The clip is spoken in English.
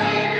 Savior.